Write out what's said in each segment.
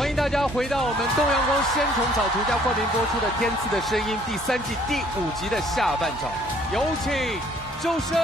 欢迎大家回到我们东阳光仙虫草独家冠名播出的《天赐的声音》第三季第五集的下半场，有请周深、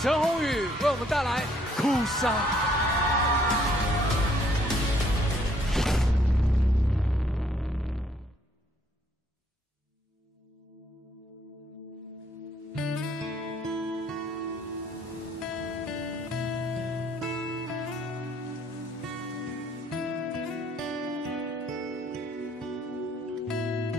陈鸿宇为我们带来《哭砂》。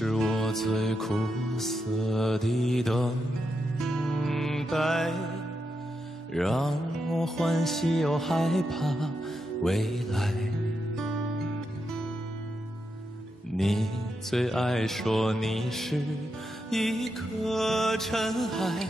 是我最苦涩的等待，让我欢喜又害怕未来。你最爱说你是一颗尘埃，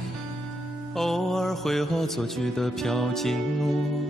偶尔会恶作剧的飘进我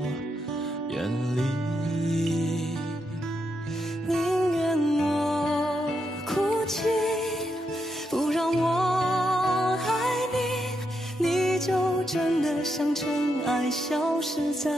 消失在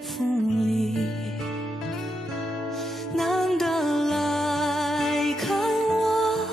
风里。难得来看我，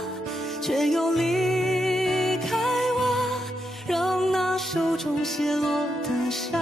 却又离开我，让那手中泻落的沙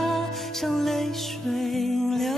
像泪水流。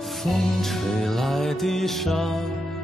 风吹来的沙，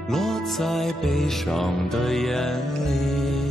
落在悲伤的眼里，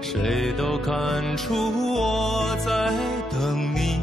谁都看出我在等你。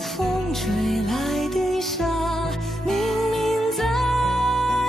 风吹来的沙，明明在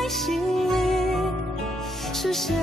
心里，是谁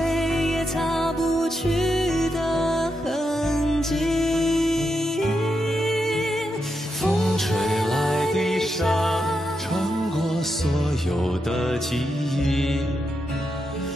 也擦不去的痕迹。风吹来的沙，穿过所有的记忆，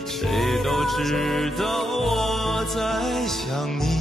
谁都知道我在想你。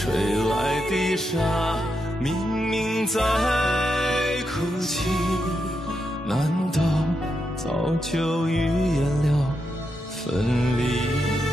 吹来的沙，明明在哭泣，难道早就预言了分离？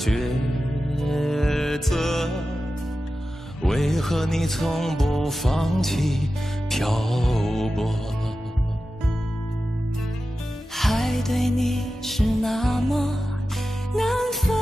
抉择，为何你从不放弃漂泊？还对你是那么难分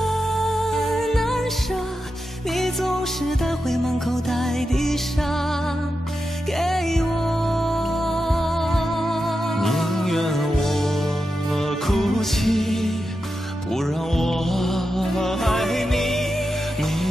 难舍，你总是带回满口袋的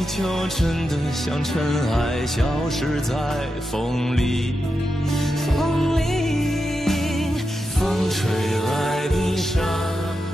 就真的像尘埃，消失在风里。风里，风吹来的沙，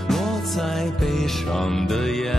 落在悲伤的眼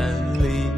里，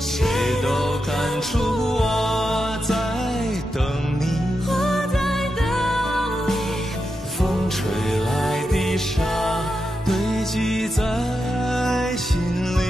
谁都看出我在等你。我在等你。风吹来的沙，堆积在心里，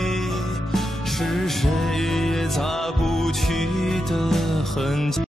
是谁也擦不去的痕迹。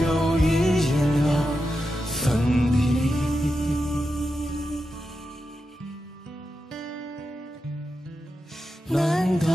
就预言了分离？难道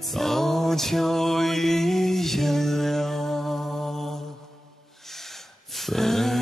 早就预言了分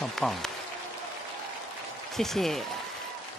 棒棒。谢谢。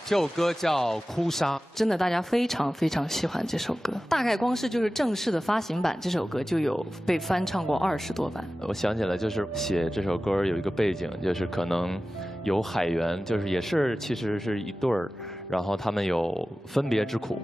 这首歌叫《哭砂》，真的大家非常非常喜欢这首歌。大概光是就是正式的发行版，这首歌就有被翻唱过二十多版。我想起来，就是写这首歌有一个背景，就是可能有海员，就是也是其实是一对儿，然后他们有分别之苦，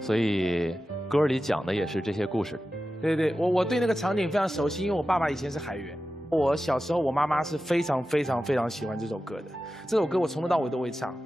所以歌里讲的也是这些故事。对对，我我对那个场景非常熟悉，因为我爸爸以前是海员。我小时候，我妈妈是非常非常非常喜欢这首歌的。这首歌我从头到尾都会唱。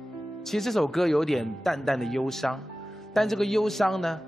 其实这首歌有点淡淡的忧伤，但这个忧伤呢，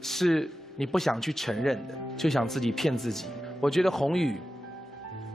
是你不想去承认的，就想自己骗自己。我觉得宏宇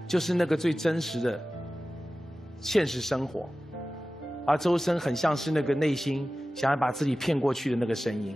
就是那个最真实的现实生活，而周深很像是那个内心想要把自己骗过去的那个声音。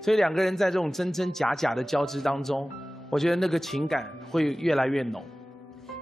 所以两个人在这种真真假假的交织当中，我觉得那个情感会越来越浓。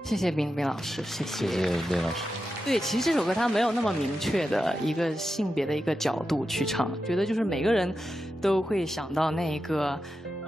谢谢冰冰老师，谢谢。谢谢冰老师。对，其实这首歌它没有那么明确的一个性别的一个角度去唱，觉得就是每个人都会想到那个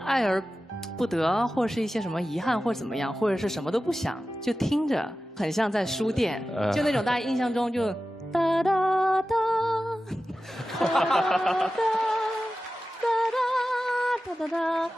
爱而不得，或者是一些什么遗憾，或者怎么样，或者是什么都不想，就听着很像在书店，就那种大家印象中就哒哒哒哒哒哒哒哒哒。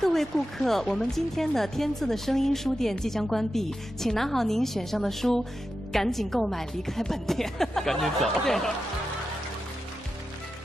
各位顾客，我们今天的天赐的声音书店即将关闭，请拿好您选上的书。赶紧购买，离开本店。赶紧走。对。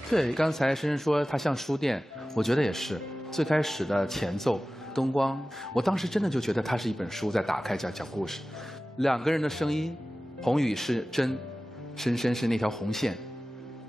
对，刚才深深说它像书店，我觉得也是。最开始的前奏、灯光，我当时真的就觉得它是一本书在打开讲讲故事。两个人的声音，宏宇是针，深深是那条红线，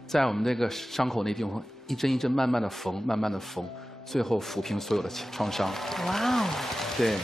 在我们那个伤口那地方一针一针慢慢的缝，慢慢的缝，最后抚平所有的创伤。哇哦。对。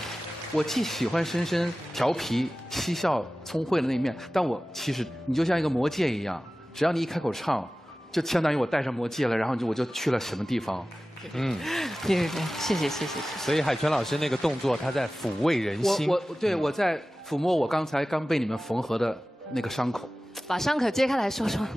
我既喜欢深深调皮、嬉笑、聪慧的那一面，但我其实你就像一个魔戒一样，只要你一开口唱，就相当于我戴上魔戒了，然后就我就去了什么地方。嗯，对对对，谢谢谢谢谢谢。所以海泉老师那个动作，他在抚慰人心。我我对我在抚摸我刚才刚被你们缝合的那个伤口。把伤口揭开来说说。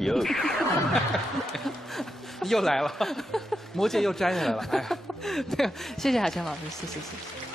又 又来了，魔戒又摘下来了。哎呀，对，谢谢海泉老师，谢谢谢谢。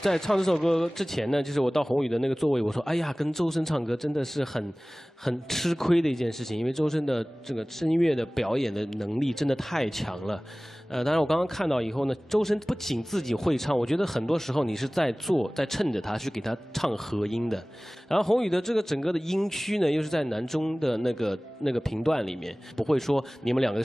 在唱这首歌之前呢，就是我到宏宇的那个座位，我说：“哎呀，跟周深唱歌真的是很很吃亏的一件事情，因为周深的这个声乐的表演的能力真的太强了。”呃，当然我刚刚看到以后呢，周深不仅自己会唱，我觉得很多时候你是在做，在衬着他去给他唱和音的。然后宏宇的这个整个的音区呢，又是在南中的那个那个频段里面，不会说你们两个的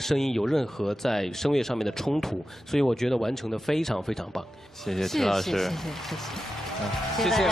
声音有任何在声乐上面的冲突，所以我觉得完成的非常非常棒。谢谢陈老师，谢谢谢谢，谢谢。